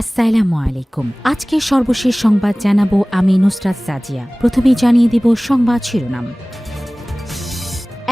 আসসালামু আলাইকুম। আজকে সর্বশেষ সংবাদ জানাব আমি নুসরাত সাজিয়া। প্রথমে জানিয়ে দিব সংবাদ শিরোনাম।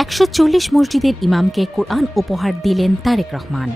একশো চল্লিশ মসজিদের ইমামকে কোরআন উপহার দিলেন তারেক রহমান।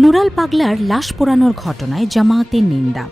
নুরাল পাগলার লাশ পোড়ানোর ঘটনায় জামায়াতের নিন্দা।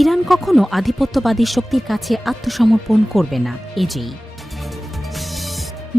ইরান কখনো আধিপত্যবাদী শক্তির কাছে আত্মসমর্পণ করবে না এজেই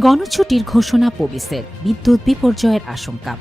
গণছুটির ঘোষণা পবিসের বিদ্যুৎ বিপর্যয়ের আশঙ্কা।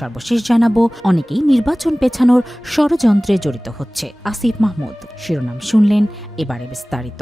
সর্বশেষ জানাব, অনেকেই নির্বাচন পেছানোর ষড়যন্ত্রে জড়িত হচ্ছে। আসিফ মাহমুদ, শিরোনাম শুনলেন, এবারে বিস্তারিত।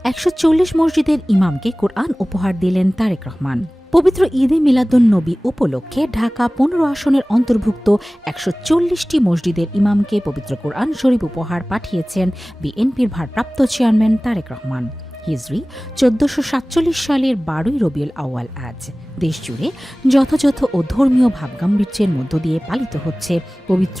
একশো চল্লিশ মসজিদের ইমামকে কোরআন উপহার দিলেন তারেক রহমান। পবিত্র ঈদে মিলাদুন নবী উপলক্ষে ঢাকা পনেরো আসনের অন্তর্ভুক্ত একশো চল্লিশটি মসজিদের ইমামকে পবিত্র কোরআন শরীফ উপহার পাঠিয়েছেন বিএনপির ভারপ্রাপ্ত চেয়ারম্যান তারেক রহমান। হিজরি চোদ্দশো সাতচল্লিশ সালের বারোই রবিউল আউয়াল আজ। দেশজুড়ে যথাযথ ও ধর্মীয় ভাবগাম্ভীর্যের মধ্য দিয়ে পালিত হচ্ছে পবিত্র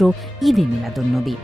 ঈদে মিলাদুন্নবী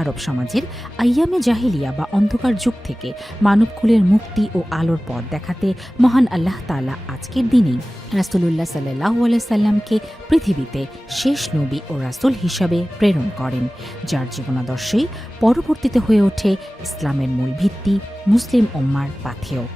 আরব সমাজের আইয়ামে জাহিলিয়া বা অন্ধকার যুগ থেকে মানবকুলের মুক্তি ও আলোর পথ দেখাতে মহান আল্লাহ তালা আজকের দিনেই রাসুলুল্লাহ সাল্লাহ সাল্লামকে পৃথিবীতে শেষ নবী ও রাসুল হিসাবে প্রেরণ করেন, যার জীবনাদর্শেই পরবর্তীতে হয়ে ওঠে ইসলামের মূল ভিত্তি মুসলিম ওম্মার পাথেয়।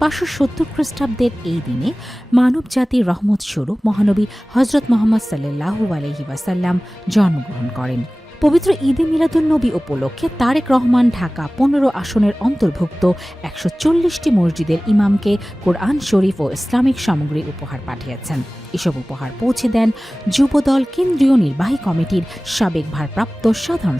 পাঁচশো সত্তর খ্রিস্টাব্দের এই দিনে মানব জাতির রহমত স্বরূপ মহানবী হজরত মোহাম্মদ সাল্লাহু আলহি ওয়াসাল্লাম জন্মগ্রহণ করেন। পবিত্র ঈদে মিলাদুন্নবী উপলক্ষে তারেক রহমান ঢাকা পনেরো আসনের অন্তর্ভুক্ত একশো চল্লিশটি মসজিদের ইমামকে কোরআন শরীফ ও ইসলামিক সামগ্রী উপহার পাঠিয়েছেন। এসব উপহার পৌঁছে দেন যুবদল কেন্দ্রীয় নির্বাহী কমিটির সাবেক ভারপ্রাপ্ত সাধারণ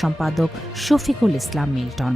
সম্পাদক শফিকুল ইসলাম মিল্টন।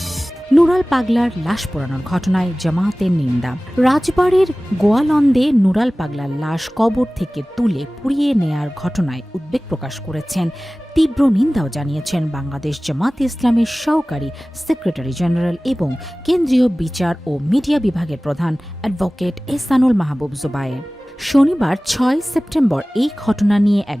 নুরাল পাগলার লাশ পোড়ানোর ঘটনায় জামাতের নিন্দা। রাজবাড়ির গোয়ালন্দে নুরাল পাগলার লাশ কবর থেকে তুলে পুড়িয়ে নেয়ার ঘটনায় উদ্বেগ প্রকাশ করেছেন। তীব্র নিন্দাও জানিয়েছেন বাংলাদেশ জামাত ইসলামের সহকারী সেক্রেটারি জেনারেল এবং কেন্দ্রীয় বিচার ও মিডিয়া বিভাগের প্রধান অ্যাডভোকেট এসানুল মাহবুব জুবায়ের। শনিবার ছয় সেপ্টেম্বর এই ঘটনা নিয়ে এক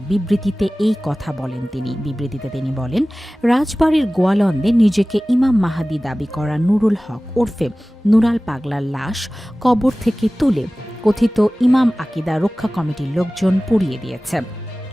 বিবৃতিতে এই কথা বলেন তিনি। বিবৃতিতে তিনি বলেন, রাজবাড়ির গোয়ালন্দে নিজেকে ইমাম মাহাদি দাবি করা নুরুল হক ওরফে নুরাল পাগলার লাশ কবর থেকে তুলে কথিত ইমাম আকিদা রক্ষা কমিটির লোকজন পুড়িয়ে দিয়েছে।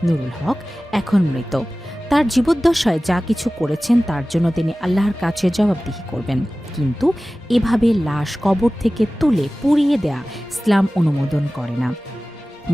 নুরুল হক এখন মৃত। তার জীবদ্দশায় যা কিছু করেছেন, তার জন্য তিনি আল্লাহর কাছে জবাবদিহি করবেন। কিন্তু এভাবে লাশ কবর থেকে তুলে পুড়িয়ে দেয়া ইসলাম অনুমোদন করে না।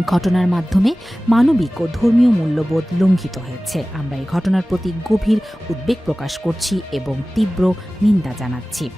ঘটনার মাধ্যমে মানবিক ও ধর্মীয় মূল্যবোধ লঙ্ঘিত হয়েছে। আমরা এই ঘটনার প্রতি গভীর উদ্বেগ প্রকাশ করছি এবং তীব্র নিন্দা জানাচ্ছি।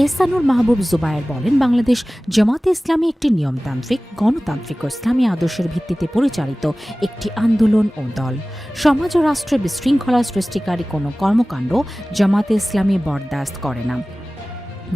এহসানুর মাহবুব জুবায়ের বলেন, বাংলাদেশ জামাতে ইসলামী একটি নিয়মতান্ত্রিক, গণতান্ত্রিক ও ইসলামী আদর্শের ভিত্তিতে পরিচালিত একটি আন্দোলন ও দল। সমাজ ও রাষ্ট্রের বিশৃঙ্খলা সৃষ্টিকারী কোনো কর্মকাণ্ড জামাতে ইসলামী বরদাস্ত করে না।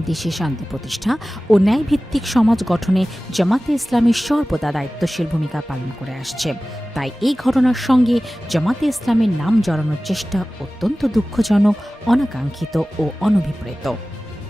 দেশে শান্তি প্রতিষ্ঠা ও ন্যায়ভিত্তিক সমাজ গঠনে জামাতে ইসলামী সর্বদা দায়িত্বশীল ভূমিকা পালন করে আসছে। তাই এই ঘটনার সঙ্গে জামাতে ইসলামের নাম জড়ানোর চেষ্টা অত্যন্ত দুঃখজনক, অনাকাঙ্ক্ষিত ও অনভিপ্রেত।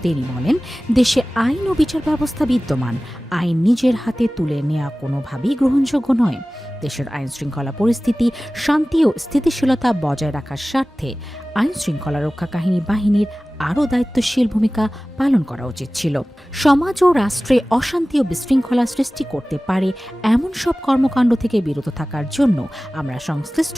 তিনি বলেন, দেশে আইন ও বিচার ব্যবস্থা বিদ্যমান। আইন নিজের হাতে তুলে নেওয়া কোনোভাবেই গ্রহণযোগ্য নয়। দেশের আইন শৃঙ্খলা পরিস্থিতি, শান্তি ও স্থিতিশীলতা বজায় রাখার স্বার্থে আইন শৃঙ্খলা রক্ষা কাহিনী বাহিনীর আরও দায়িত্বশীল ভূমিকা পালন করা উচিত ছিল। সমাজ ও রাষ্ট্রে অশান্তি ও বিশৃঙ্খলা সৃষ্টি করতে পারে এমন সব কর্মকাণ্ড থেকে বিরত থাকার জন্য আমরা সংশ্লিষ্ট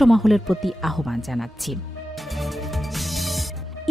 মহলের প্রতি আহ্বান জানাচ্ছি।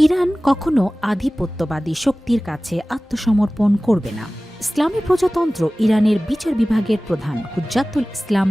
ইরান কখনো আধিপত্যবাদী শক্তির কাছে আত্মসমর্পণ করবে না। ইসলামী প্রজাতন্ত্র ইরানের বিচার বিভাগের প্রধান হুজ্জাতুল ইসলাম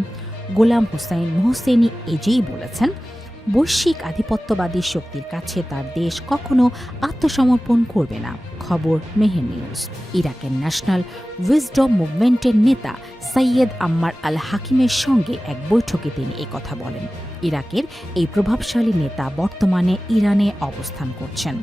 গোলাম হুসাইন মোহসেনি এজেই বলেছেন, বৈশ্বিক আধিপত্যবাদী শক্তির কাছে তার দেশ কখনো আত্মসমর্পণ করবে না। খবর মেহের নিউজ, ইরাকের ন্যাশনাল উইজডম মুভমেন্টের নেতা সৈয়দ আম্মার আল হাকিমের সঙ্গে এক বৈঠকে তিনি কথা বলেন। ইরাকের এই প্রভাবশালী নেতা বর্তমানে ইরানে অবস্থান করছেন।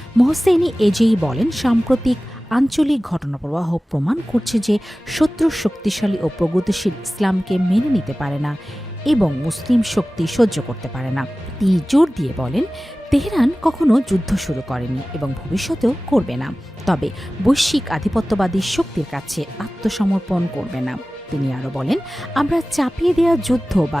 মোহসেনি এজেই বলেন, সাম্প্রতিক আঞ্চলিক ঘটনাপ্রবাহ প্রমাণ করছে যে শত্রু শক্তিশালী ও প্রগতিশীল ইসলামকে মেনে নিতে পারে না এবং মুসলিম শক্তি সহ্য করতে পারে না। তিনি জোর দিয়ে বলেন, তেহরান কখনো যুদ্ধ শুরু করেনি এবং ভবিষ্যতেও করবে না। তবে বৈশ্বিক আধিপত্যবাদী শক্তির কাছে আত্মসমর্পণ করবে না। তিনি আরও বলেন, আমরা চাপিয়ে দেওয়া যুদ্ধ বা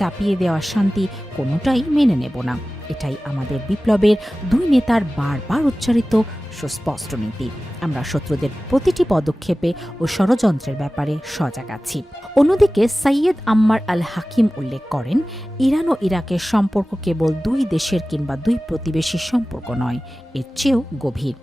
চাপিয়ে দেওয়া শান্তি কোনোটাই মেনে নেব না। এটাই আমাদের বিপ্লবের দুই নেতার বারবার উচ্চারিত সুস্পষ্ট নীতি। আমরা শত্রুদের প্রতিটি পদক্ষেপে ও ষড়যন্ত্রের ব্যাপারে সজাগ আছি। অন্যদিকে সৈয়দ আম্মার আল হাকিম উল্লেখ করেন, ইরান ও ইরাকের সম্পর্ক কেবল দুই দেশের কিংবা দুই প্রতিবেশীর সম্পর্ক নয়, এর চেয়েও গভীর।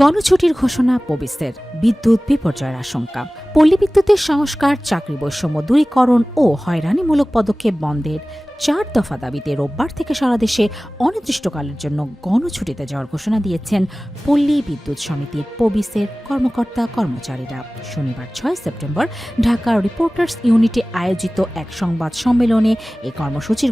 গণছুটির ঘোষণা পবিসের বিদ্যুৎ বিপর্যয়ের আশঙ্কা। পল্লী বিদ্যুতের সংস্কার, চাকরি বৈষম্য দূরীকরণ ও হয়রানিমূলক পদক্ষেপ বন্ধের চার দফা দাবিতে রোববার থেকে সারা দেশে অনির্দিষ্টকালের জন্য গণছুটিতে যাওয়ার ঘোষণা দিয়েছেন পল্লী বিদ্যুৎ সমিতির পবিসের কর্মকর্তা কর্মচারীরা। শনিবার ছয় সেপ্টেম্বর ঢাকার রিপোর্টার্স ইউনিটে আয়োজিত এক সংবাদ সম্মেলনে এই কর্মসূচির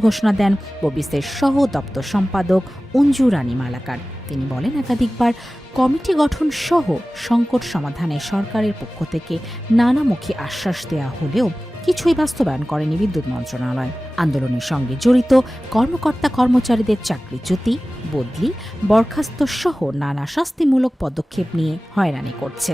ঘোষণা দেন পবিসের সহ দপ্তর সম্পাদক অঞ্জু রানী মালাকার। তিনি বলেন, একাধিকবার কমিটি গঠন সহ সংকট সমাধানে সরকারের পক্ষ থেকে নানামুখী আশ্বাস দেয়া হলেও কিছুই বাস্তবায়ন করেনি বিদ্যুৎ মন্ত্রণালয়। আন্দোলনের সঙ্গে জড়িত কর্মকর্তা কর্মচারীদের চাকরিচ্যুতি বদলি, বরখাস্ত সহ নানা শাস্তিমূলক পদক্ষেপ নিয়ে হয়রানি করছে।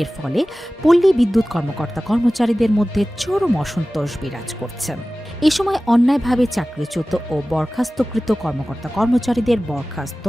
এর ফলে পল্লী বিদ্যুৎ কর্মকর্তা কর্মচারীদের মধ্যে চরম অসন্তোষ বিরাজ করছে। এ সময় অন্যায়ভাবে চাকরিচ্যুত ও বরখাস্তকৃত কর্মকর্তা কর্মচারীদের বরখাস্ত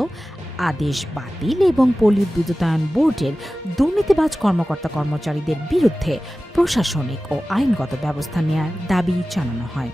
আদেশ বাতিল এবং পল্লী বিদ্যুতায়ন বোর্ডের দুর্নীতিবাজ কর্মকর্তা কর্মচারীদের বিরুদ্ধে প্রশাসনিক ও আইনগত ব্যবস্থা নেয়ার দাবি জানানো হয়।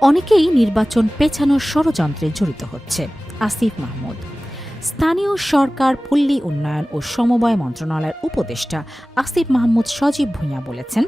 অনেকেই নির্বাচন পেছানোর ষড়যন্ত্রে জড়িত হচ্ছে। আসিফ মাহমুদ। স্থানীয় সরকার, পল্লী উন্নয়ন ও সমবায় মন্ত্রণালয়ের উপদেষ্টা আসিফ মাহমুদ সজীব ভূঁইয়া বলেছেন,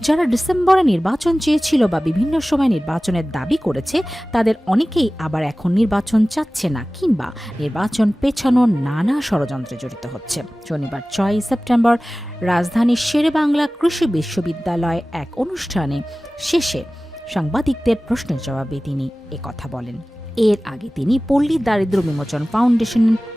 যারা ডিসেম্বরে নির্বাচন চেয়েছিল বা বিভিন্ন সময় নির্বাচনের দাবি করেছে, তাদের অনেকেই আবার এখন নির্বাচন চাচ্ছে না কিংবা নির্বাচন পেছানোর নানা ষড়যন্ত্রে জড়িত হচ্ছে। শনিবার ছয় সেপ্টেম্বর রাজধানীর শেরেবাংলা কৃষি বিশ্ববিদ্যালয়ে এক অনুষ্ঠানে শেষে সাংবাদিকদের প্রশ্নের জবাবে তিনি একথা বলেন। এর আগে তিনি পল্লী দারিদ্র বিমোচন ফাউন্ডেশন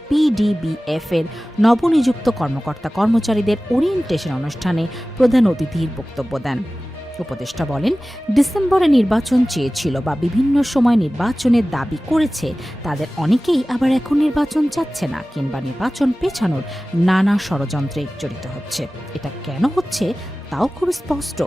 পিডিবিএফ এর নবনিযুক্ত কর্মকর্তা কর্মচারীদের ওরিয়েন্টেশন অনুষ্ঠানে প্রধান অতিথির বক্তব্য দেন। উপদেষ্টা বলেন, ডিসেম্বরে নির্বাচন চেয়েছিল বা বিভিন্ন সময় নির্বাচনের দাবি করেছে, তাদের অনেকেই আবার এখন নির্বাচন চাচ্ছে না কিংবা নির্বাচন পেছানোর নানা ষড়যন্ত্রে জড়িত হচ্ছে। এটা কেন হচ্ছে তাও খুব স্পষ্ট।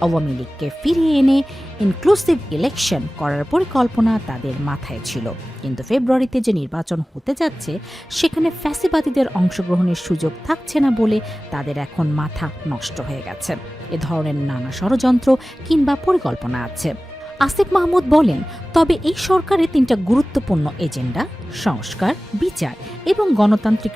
আওয়ামী লীগকে ফিরিয়ে এনে ইনক্লুসিভ ইলেকশন করার পরিকল্পনা তাদের মাথায় ছিল। কিন্তু ফেব্রুয়ারিতে যে নির্বাচন হতে যাচ্ছে, সেখানে ফ্যাসিবাদীদের অংশগ্রহণের সুযোগ থাকছে না বলে তাদের এখন মাথা নষ্ট হয়ে গেছে। এ ধরনের নানা ষড়যন্ত্র কিংবা পরিকল্পনা আছে। আসিফ মাহমুদ বলেন, তবে এই সরকারের তিনটা গুরুত্বপূর্ণ এজেন্ডা সংস্কার, বিচার এবং গণতান্ত্রিক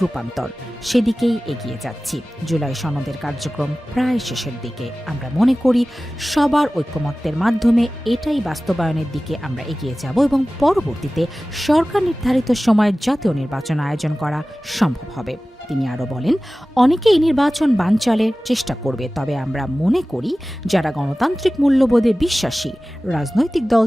রূপান্তর। সেদিকেই এগিয়ে যাচ্ছি। জুলাই সনদের কার্যক্রম প্রায় শেষের দিকে। আমরা মনে করি সবার ঐক্যমত্যের মাধ্যমে এটাই বাস্তবায়নের দিকে আমরা এগিয়ে যাব এবং পরবর্তীতে সরকার নির্ধারিত সময়ে জাতীয় নির্বাচন আয়োজন করা সম্ভব হবে। তিনি আরও বলেন, অনেকেই নির্বাচন বানচালের চেষ্টা করবে, তবে আমরা মনে করি যারা গণতান্ত্রিক মূল্যবোধে বিশ্বাসী, রাজনৈতিক দল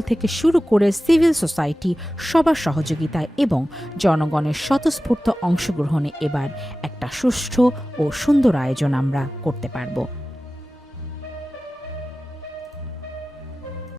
থেকে শুরু করে সিভিল সোসাইটি সবার সহযোগিতায় এবং জনগণের স্বতঃস্ফূর্ত অংশগ্রহণে এবার একটা সুষ্ঠু ও সুন্দর আয়োজন আমরা করতে পারব।